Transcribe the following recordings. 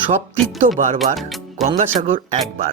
সব তীর্থ বারবার গঙ্গাসাগর একবার।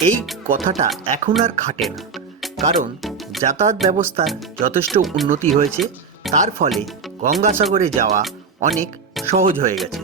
এই কথাটা এখন আর খাটে না। কারণ যাতায়াত ব্যবস্থার যথেষ্ট উন্নতি হয়েছে, তার ফলে গঙ্গাসাগরে যাওয়া অনেক সহজ হয়ে গেছে।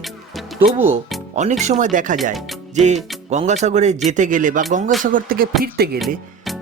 তবুও অনেক সময় দেখা যায় যে গঙ্গাসাগরে যেতে গেলে বা গঙ্গাসাগর থেকে ফিরতে গেলে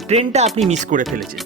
ট্রেনটা আপনি মিস করে ফেলেছেন।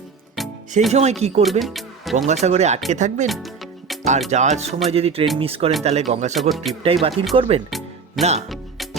সেই সময় কি করবেন? গঙ্গাসাগরে আটকে থাকবেন? আর যাওয়ার সময় যদি ট্রেন মিস করেন, তাহলে গঙ্গাসাগর ট্রিপটাই বাতিল করবেন? না,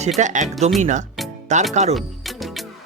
সেটা একদমই না। তার কারণ,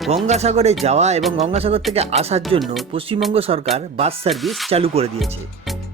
গঙ্গাসাগরে যাওয়া এবং গঙ্গাসাগর থেকে আসার জন্য পশ্চিমবঙ্গ সরকার বাস সার্ভিস চালু করে দিয়েছে।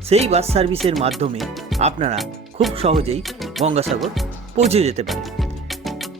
সেই বাস সার্ভিসের মাধ্যমে আপনারা খুব সহজেই গঙ্গাসাগর পৌঁছে যেতে পারেন।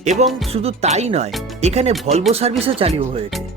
এবং শুধু তাই নয়, এখানে ভলভো সার্ভিসও চালু হয়েছে।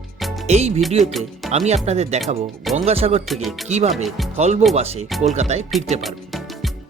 এই ভিডিওতে আমি আপনাদের দেখাবো গঙ্গাসাগর থেকে কীভাবে ভলভো বাসে কলকাতায় ফিরতে পারবেন।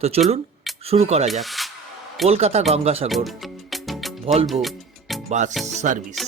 তো চলুন, শুরু করা যাক। Kolkata Gangasagar Volvo bus service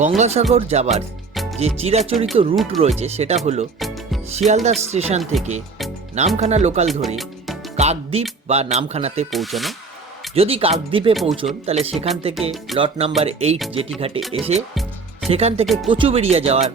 Gangasagar যাবার যে চিরাচরিত রুট রয়েছে, সেটা হলো শিয়ালদা স্টেশন থেকে নামখানা লোকাল ধরে কাকদ্বীপ বা নামখানাতে পৌঁছানো। যদি কাকদ্বীপে পৌঁছন, তাহলে সেখান থেকে লট নাম্বার এইট জেটি ঘাটে এসে সেখান থেকে কচুবেড়িয়া যাওয়ার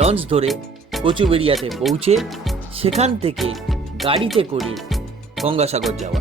লঞ্চ ধরে কচুবেড়িয়াতে পৌঁছে সেখান থেকে গাড়িতে করে গঙ্গাসাগর যাওয়া।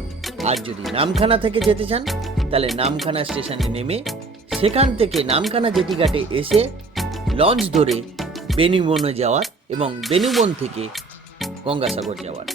আর যদি নামখানা থেকে যেতে চান, তাহলে নামখানা স্টেশনে নেমে সেখান থেকে নামখানা জেটি ঘাটে এসে লঞ্চ ধরে বেনুবনে যাওয়ার এবং বেনুবন থেকে গঙ্গাসাগর যাওয়ার।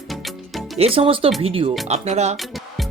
এ সমস্ত ভিডিও আপনারা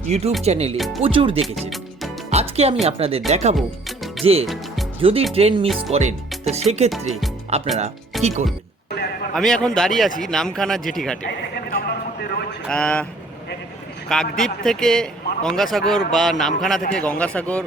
ইউটিউব চ্যানেলে প্রচুর দেখেছেন। আজকে আমি আপনাদের দেখাবো যে যদি ট্রেন মিস করেন, তো সেক্ষেত্রে আপনারা কি করবেন? আমি এখন দাঁড়িয়ে আছি নামখানা জেটি ঘাটে আহ, কাকদ্বীপ থেকে গঙ্গাসাগর বা নামখানা থেকে গঙ্গাসাগর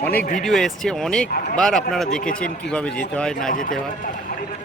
অনেক ভিডিও এসছে অনেকবার আপনারা দেখেছেন কীভাবে যেতে হয় না যেতে হয়।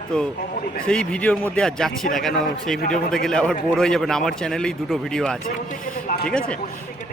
তো সেই ভিডিওর মধ্যে আর যাচ্ছি না কেন সেই ভিডিওর মধ্যে গেলে আবার বোর হয়ে যাবেন আমার চ্যানেলেই দুটো ভিডিও আছে ঠিক আছে?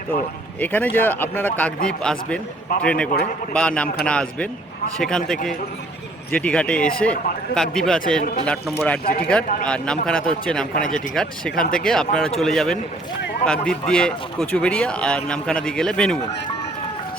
তো এখানে যা আপনারা কাকদ্বীপ আসবেন ট্রেনে করে বা নামখানা আসবেন সেখান থেকে জেটি ঘাটে এসে কাকদ্বীপে আছে লাট নম্বর আট জেটি ঘাট আর নামখানাতে হচ্ছে নামখানা জেটি ঘাট সেখান থেকে আপনারা চলে যাবেন কাকদ্বীপ দিয়ে কচুবেড়িয়া আর নামখানা দিয়ে গেলে বেনুবন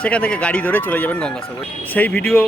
সেখান থেকে গাড়ি ধরে চলে যাবেন গঙ্গাসাগর। সেই ভিডিও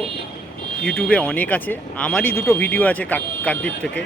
ইউটিউবে অনেক আছে। আমারই দুটো ভিডিও আছে কাক, কাকদ্বীপ থেকে,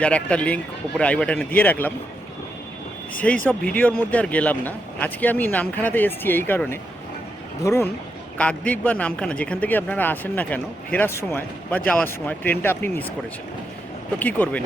যার একটা লিঙ্ক উপরে আই বাটনে দিয়ে রাখলাম। সেই সব ভিডিওর মধ্যে আর গেলাম না। আজকে আমি নামখানাতে এসেছি এই কারণে। ধরুন কাকদ্বীপ বা নামখানা, যেখান থেকে আপনারা আসেন না কেন, ফেরার সময় বা যাওয়ার সময় ট্রেনটা আপনি মিস করেছেন তো কি করবেন?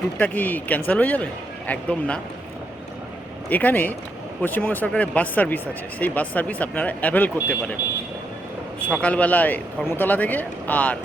ট্যুরটা কি ক্যান্সেল হয়ে যাবে? একদম না। এখানে পশ্চিমবঙ্গ সরকারের বাস সার্ভিস আছে। সেই বাস সার্ভিস আপনারা অ্যাভেল করতে পারেন। সকালবেলায় ধর্মতলা থেকে আর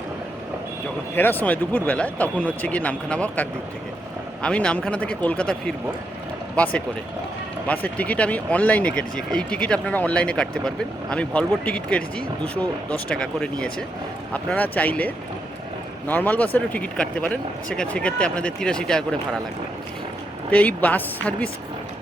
যখন ফেরার সময় দুপুরবেলায়, তখন হচ্ছে কি নামখানা বা কাকদ্বীপ থেকে। আমি নামখানা থেকে কলকাতা ফিরবো বাসে করে। বাসের টিকিট আমি অনলাইনে কেটেছি। এই টিকিট আপনারা অনলাইনে কাটতে পারবেন। আমি ভলভোর টিকিট কেটেছি, দুশো দশ টাকা করে নিয়েছে। আপনারা চাইলে নর্মাল বাসেরও টিকিট কাটতে পারেন। সেক্ষেত্রে আপনাদের তিরাশি টাকা করে ভাড়া লাগবে। তো এই বাস সার্ভিস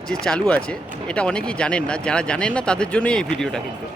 যে চালু আছে, এটা অনেকেই জানেন না। যারা জানেন না, তাদের জন্যই এই ভিডিওটা কিন্তু।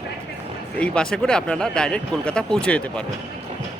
এই বাসে করে আপনারা ডাইরেক্ট কলকাতা পৌঁছে যেতে পারবেন।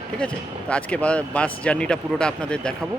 ঠিক আছে? তো আজকে বাস জার্নিটা পুরোটা আপনাদের দেখাবো।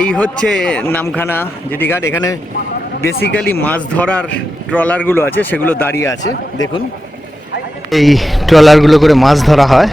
এই হচ্ছে নামখানা যেটি ঘাট এখানে বেসিক্যালি মাছ ধরার ট্রলারগুলো আছে, সেগুলো দাঁড়িয়ে আছে। দেখুন। এই ট্রলারগুলো করে মাছ ধরা হয়।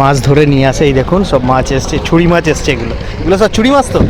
মাছ ধরে নিয়ে আসে, এই দেখুন, সব মাছ এসছে, ছুরি মাছ এসছে এগুলো। এগুলো সব ছুরি মাছ তো?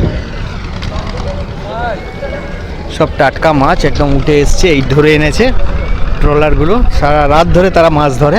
সব টাটকা মাছ একদম উঠে এসছে, এই ধরে এনেছে ট্রলারগুলো। সারা রাত ধরে তারা মাছ ধরে।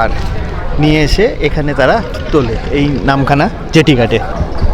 আর নিয়ে এসে এখানে তারা তোলে, এই নামখানা জেটি ঘাটে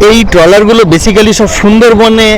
এই ট্রলারগুলো বেসিক্যালি সব সুন্দরবনে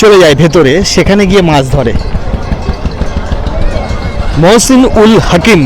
চলে যায় ভেতরে, সেখানে গিয়ে মাছ ধরে। মহসিন উল হাকিম,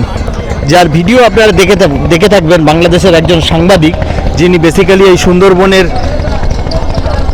যার ভিডিও আপনারা দেখে দেখে থাকবেন, বাংলাদেশের একজন সাংবাদিক, যিনি বেসিক্যালি এই সুন্দরবনের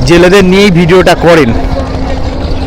জেলেদের নিয়েই ভিডিওটা করেন।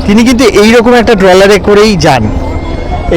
তিনি কিন্তু এইরকম একটা ট্রলারে করেই যান।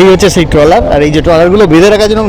এই হচ্ছে সেই ট্রলার, আর এই যে ট্রলারগুলো বেঁধে রাখার জন্য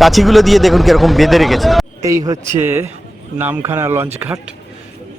কাছিগুলো দিয়ে দেখুন কীরকম বেঁধে রেখেছে। এই হচ্ছে নামখানা লঞ্চ ঘাট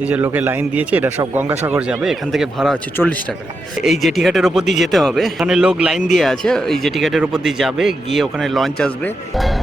এই যে লোকে লাইন দিয়েছে, এটা সব গঙ্গাসাগর যাবে, এখান থেকে ভাড়া হচ্ছে চল্লিশ টাকা। এই জেটিঘাটের ওপর দিয়ে যেতে হবে, এখানে লোক লাইন দিয়ে আছে, এই জেটিঘাটের ওপর দিয়ে যাবে, গিয়ে ওখানে লঞ্চ আসবে।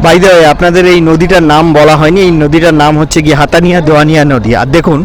বাই দ্য আপনাদের এই নদীটার নাম বলা হয়নি, এই নদীটার নাম হচ্ছে গিয়ে হাতানিয়া দোয়ানিয়া নদী। আর দেখুন,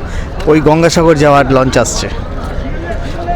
ওই গঙ্গাসাগর যাওয়ার লঞ্চ আসছে।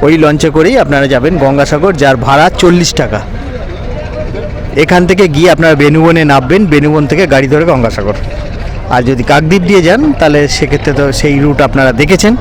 ওই লঞ্চে করেই আপনারা যাবেন গঙ্গাসাগর, যার ভাড়া চল্লিশ টাকা। এখান থেকে গিয়ে আপনারা বেনুবনে নামবেন বেনুবন থেকে গাড়ি ধরে গঙ্গাসাগর। আর যদি কাকদ্বীপ দিয়ে যান, তাহলে সেক্ষেত্রে তো সেই রুট আপনারা দেখেছেন।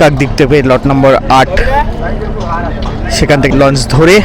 কাকদ্বীপ থেকে লট নম্বর আট, সেখান থেকে লঞ্চ ধরে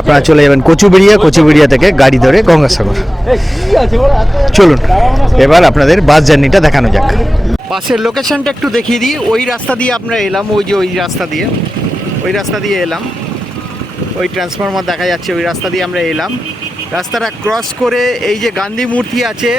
আপনারা চলে যাবেন কচুবেড়িয়া কচুবেড়িয়া থেকে গাড়ি ধরে গঙ্গাসাগর। চলুন, এবার আপনাদের বাস জার্নিটা দেখানো যাক। বাসের লোকেশনটা একটু দেখিয়ে দিই। ওই রাস্তা দিয়ে আমরা এলাম, ওই যে ওই রাস্তা দিয়ে। ওই রাস্তা দিয়ে এলাম। ওই ট্রান্সফরমার দেখা যাচ্ছে, ওই রাস্তা দিয়ে আমরা এলাম। রাস্তাটা ক্রস করে এই যে গান্ধী মূর্তি আছে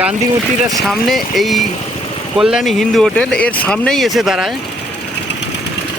গান্ধী মূর্তিটার সামনে এই কল্যাণী হিন্দু হোটেল, এর সামনেই এসে দাঁড়ায়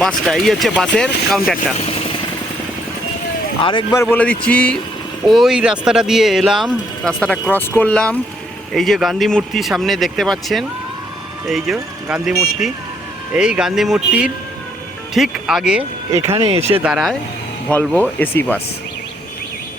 বাসটা, এই হচ্ছে বাসের কাউন্টারটা আরেকবার বলে দিচ্ছি, ওই রাস্তাটা দিয়ে এলাম, রাস্তাটা ক্রস করলাম, এই যে গান্ধী মূর্তি সামনে দেখতে পাচ্ছেন, এই যে গান্ধী মূর্তি, এই গান্ধী মূর্তির ঠিক আগে এখানে এসে দাঁড়ায় ভলভো এসি বাস।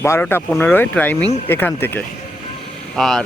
বারোটা পনেরোয় টাইমিং এখান থেকে। আর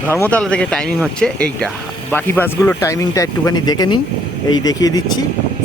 ধর্মতলা থেকে টাইমিং হচ্ছে এইটা। বাকি বাসগুলোর টাইমিংটা একটুখানি দেখে নিন। এই দেখিয়ে দিচ্ছি।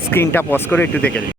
স্ক্রিনটা পজ করে একটু দেখে নিন।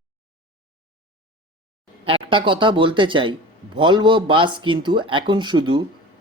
একটা কথা বলতে চাই ভলভো বাস কিন্তু এখন শুধু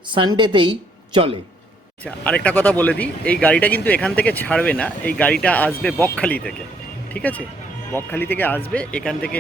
সানডেতেই চলে। আচ্ছা আরেকটা কথা বলে দিই এই গাড়িটা কিন্তু এখান থেকে ছাড়বে না এই গাড়িটা আসবে বকখালি থেকে ঠিক আছে? বকখালি থেকে আসবে এখান থেকে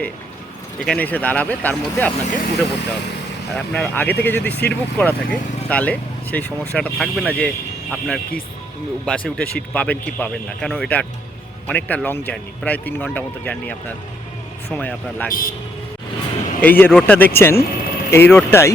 এখানে এসে দাঁড়াবে তার মধ্যে আপনাকে উঠে পড়তে হবে। আর আপনার আগে থেকে যদি সিট বুক করা থাকে তাহলে সেই সমস্যাটা থাকবে না যে আপনার কি বাসে উঠে সিট পাবেন কি পাবেন না। কেন এটা অনেকটা লং জার্নি প্রায় তিন ঘণ্টা মতো জার্নি আপনার সময় আপনার লাগবে। এই যে রোডটা দেখছেন, এই রোডটাই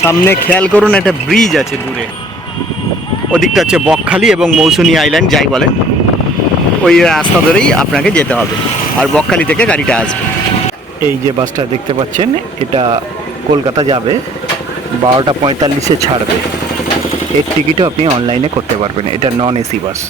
সামনে খেয়াল করুন একটা ব্রিজ আছে দূরে। ওদিকটা হচ্ছে বকখালি এবং মৌসুনি আইল্যান্ড যাই বলেন, ওই রাস্তা ধরেই আপনাকে যেতে হবে। আর বকখালি থেকে গাড়িটা আসবে। এই যে বাসটা দেখতে পাচ্ছেন, এটা কলকাতা যাবে। বারোটা পঁয়তাল্লিশে ছাড়বে। এর টিকিটও আপনি অনলাইনে করতে পারবেন। এটা নন এসি বাস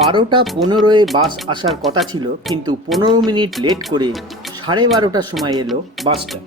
বারোটা পনেরোয় বাস আসার কথা ছিল কিন্তু পনেরো মিনিট লেট করে সাড়ে বারোটার সময় এলো বাসটা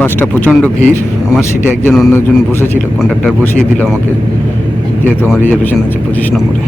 বাসটা প্রচণ্ড ভিড়। আমার সিটে একজন অন্যজন বসেছিল কন্ডাক্টর বসিয়ে দিল আমাকে যেহেতু আমার রিজার্ভেশন আছে পঁচিশ নম্বরে।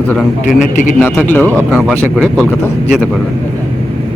সুতরাং ট্রেনের টিকিট না থাকলেও আপনার বাসে করে কলকাতা যেতে পারবেন।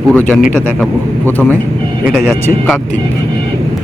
পুরো জার্নিটা দেখাবো প্রথমে। এটা যাচ্ছে Kakdwip.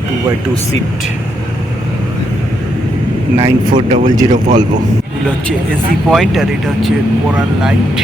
Two by two seat nine four double zero Volvo এগুলো হচ্ছে এসি পয়েন্ট আর এটা হচ্ছে coral light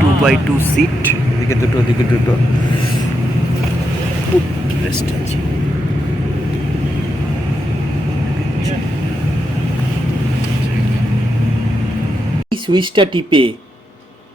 two by two seat এদিকে দুটো, ওদিকে দুটো। খুব রেস্ট আছে। সুইচটা টিপে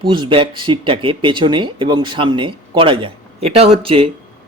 পুশ ব্যাক সিটটাকে পেছনে এবং সামনে করা যায়। এটা হচ্ছে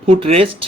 ফুট রেস্ট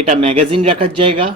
এটা ম্যাগাজিন রাখার জায়গা,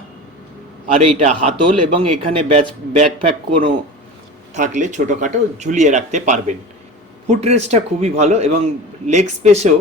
আর এইটা হাতল এবং এখানে ব্যাচ ব্যাগ ফ্যাগ কোনো থাকলে ছোটোখাটো ঝুলিয়ে রাখতে পারবেন। ফুট রেস্টটা খুবই ভালো এবং লেগ স্পেসেও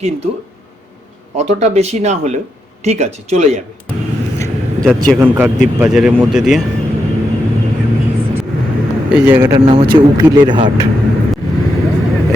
কিন্তু অতটা বেশি না হলেও ঠিক আছে, চলে যাবে। যাচ্ছি এখন কাকদ্বীপ বাজারের মধ্যে দিয়ে। এই জায়গাটার নাম হচ্ছে উকিলের হাট।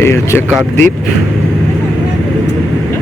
এই হচ্ছে কাকদ্বীপ।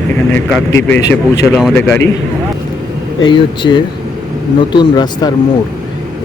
এখানে কাকদ্বীপে এসে পৌঁছালো আমাদের গাড়ি। এই হচ্ছে নতুন রাস্তার মোড়।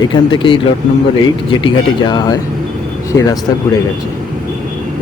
এখান থেকে এই লট নম্বর এইট জেটি ঘাটে যাওয়া হয়, সেই রাস্তা ঘুরে গেছে।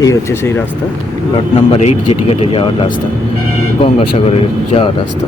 এই হচ্ছে সেই রাস্তা লট নাম্বার এইট জেটি ঘাটে যাওয়ার রাস্তা গঙ্গাসাগরে যাওয়ার রাস্তা।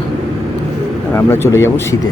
আর আমরা চলে যাব শীতে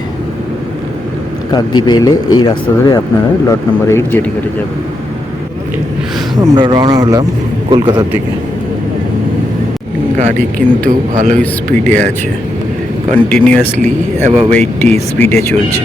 কাকদ্বীপে এলে এই রাস্তা ধরে আপনারা লট নম্বর এইট জেটি ঘাটে যাবেন। আমরা রওনা হলাম কলকাতার দিকে। গাড়ি কিন্তু ভালোই স্পিডে আছে। কন্টিনিউয়াসলি অ্যাবাভ এইটটি স্পিডে চলছে।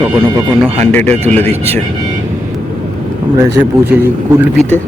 কখনো কখনো হান্ড্রেডে তুলে দিচ্ছে। আমরা এসে পৌঁছেছি কুলপিতে।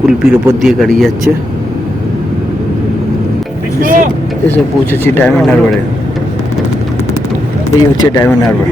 কুলপির ওপর দিয়ে গাড়ি যাচ্ছে। এসে পৌঁছেছি ডায়মন্ড হারবারে এই হচ্ছে ডায়মন্ড হারবার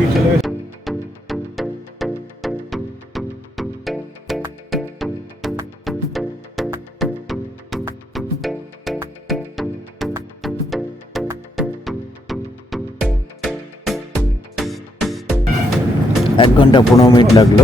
এক ঘণ্টা পনেরো মিনিট লাগল।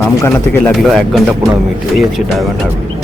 নামখানা থেকে লাগল এক ঘণ্টা পনেরো মিনিট। এই হচ্ছে ডায়মন্ড হারবার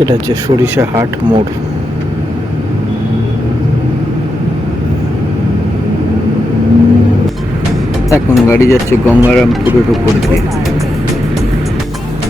এটা হচ্ছে সরিষা হাট মোড়। এখন গাড়ি যাচ্ছে গঙ্গারামপুরের উপর দিয়ে।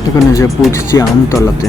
এখানে যে পৌঁছেছি আমতলাতে।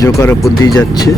জোকার উপর দিয়ে যাচ্ছে।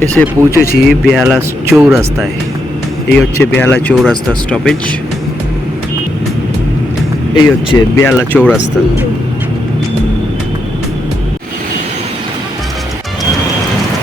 এসে পৌঁছেছি বেহালা চৌরাস্তায়। এই হচ্ছে বেহালা চৌরাস্তা স্টপেজ এই হচ্ছে বেহালা চৌরাস্তা।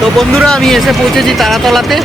তো বন্ধুরা, আমি এসে পৌঁছেছি তারাতলাতে।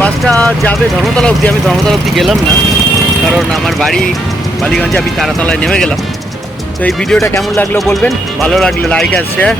বাসটা যাবে ধর্মতলা অবধি, আমি ধর্মতলা অবধি গেলাম না। কারণ আমার বাড়ি বালিগঞ্জে আমি তারাতলায় নেমে গেলাম। তো এই ভিডিওটা কেমন লাগল বলবেন? ভালো লাগল লাইক আর শেয়ার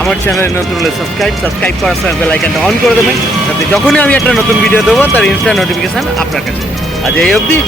আমার চ্যানেলে নতুন হলে সাবস্ক্রাইব সাবস্ক্রাইব করার সঙ্গে বেলাইকানটা অন করে দেবেন। যাতে যখনই আমি একটা নতুন ভিডিও দেবো, তার ইনস্টা নোটিফিকেশান আপনার কাছে। আজ এই অবধি।